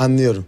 Anlıyorum.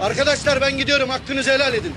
Arkadaşlar ben gidiyorum. Hakkınızı helal edin.